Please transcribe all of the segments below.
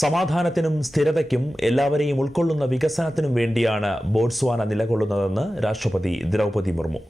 സമാധാനത്തിനും സ്ഥിരതയ്ക്കും എല്ലാവരെയും ഉൾക്കൊള്ളുന്ന വികസനത്തിനും വേണ്ടിയാണ് ബോട്സ്വാന നിലകൊള്ളുന്നതെന്ന് രാഷ്ട്രപതി ദ്രൗപതി മുർമു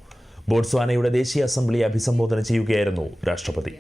ബോട്സ്വാനയുടെ ദേശീയ അസംബ്ലി അഭിസംബോധന ചെയ്യുകയായിരുന്നു രാഷ്ട്രപതി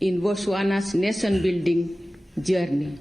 in Botswana's nation building journey.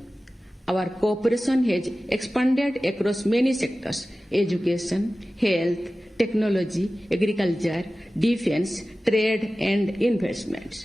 Our cooperation has expanded across many sectors education, health, technology, agriculture, defense, trade, and investments.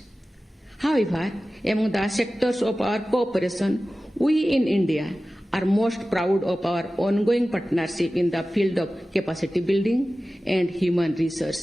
However, among the sectors of our cooperation, we in India are most proud of our ongoing partnership in the field of capacity building and human resource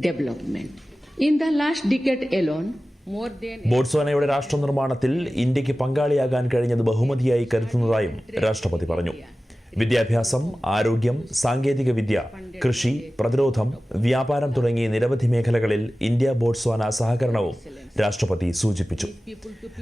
development. In the last decade alone, ബോട്സ്വാനയുടെ രാഷ്ട്ര നിർമ്മാണത്തിൽ ഇന്ത്യയ്ക്ക് പങ്കാളിയാകാൻ കഴിഞ്ഞത് ബഹുമതിയായി കരുതുന്നതായും രാഷ്ട്രപതി പറഞ്ഞു വിദ്യാഭ്യാസം ആരോഗ്യം സാങ്കേതിക വിദ്യ കൃഷി പ്രതിരോധം വ്യാപാരം തുടങ്ങി നിരവധി മേഖലകളിൽ ഇന്ത്യ ബോട്സ്വാന സഹകരണവും രാഷ്ട്രപതി സൂചിപ്പിച്ചു.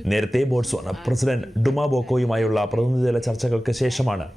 നേരത്തെ ബോട്സ്വാന പ്രസിഡന്റ് ഡുമ ബോക്കോയുമായുള്ള പ്രതിനിധിതല ചർച്ചകൾക്ക് ശേഷമാണ്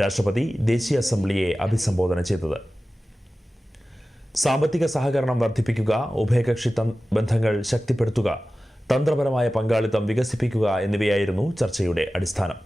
രാഷ്ട്രപതി ദേശീയ അസംബ്ലിയെ അഭിസംബോധന ചെയ്തത്. സാമ്പത്തിക സഹകരണം വർദ്ധിപ്പിക്കുക ഉഭയകക്ഷി ബന്ധങ്ങൾ ശക്തിപ്പെടുത്തുക തന്ത്രപരമായ പങ്കാളിത്തം വികസിപ്പിക്കുക എന്നിവയായിരുന്നു ചർച്ചയുടെ അടിസ്ഥാനം.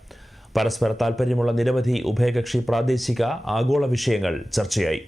പരസ്പര താൽപ്പര്യമുള്ള നിരവധി ഉഭയകക്ഷി പ്രാദേശിക ആഗോള വിഷയങ്ങൾ ചർച്ചയായി.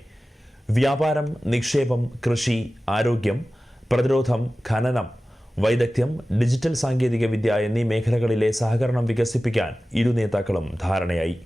വ്യാപാരം നിക്ഷേപം കൃഷി ആരോഗ്യം പ്രതിരോധം ഖനനം വൈദഗ്ധ്യം ഡിജിറ്റൽ സാങ്കേതിക വിദ്യ എന്നീ മേഖലകളിലെ സഹകരണം വികസിപ്പിക്കാൻ ഇരു നേതാക്കളും ധാരണയായി.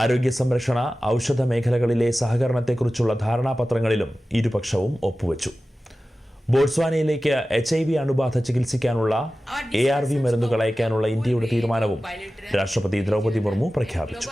ആരോഗ്യ സംരക്ഷണ ഔഷധ മേഖലകളിലെ സഹകരണത്തെക്കുറിച്ചുള്ള ധാരണാപത്രങ്ങളിലും ഇരുപക്ഷവും ഒപ്പുവെച്ചു. ബോട്സ്വാനയിലേക്ക് എച്ച് ഐ വി അണുബാധ ചികിത്സിക്കാനുള്ള എ ആർ വി മരുന്നുകൾ അയക്കാനുള്ള ഇന്ത്യയുടെ തീരുമാനവും രാഷ്ട്രപതി ദ്രൗപതി മുർമു പ്രഖ്യാപിച്ചു.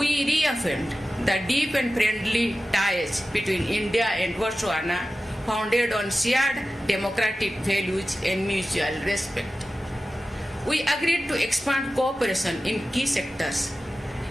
We reaffirmed the deep and friendly ties between founded on shared democratic values and mutual respect. We agreed to expand cooperation in key sectors,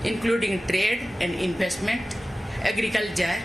including trade and investment, agriculture,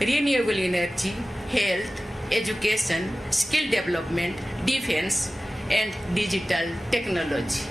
renewable energy, health, education, skill development, defense, and digital technology.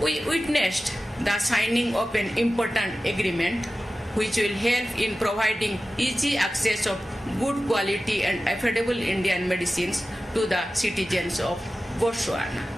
We witnessed the signing of an important agreement which will help in providing easy access of good quality and affordable Indian medicines to the citizens of Botswana.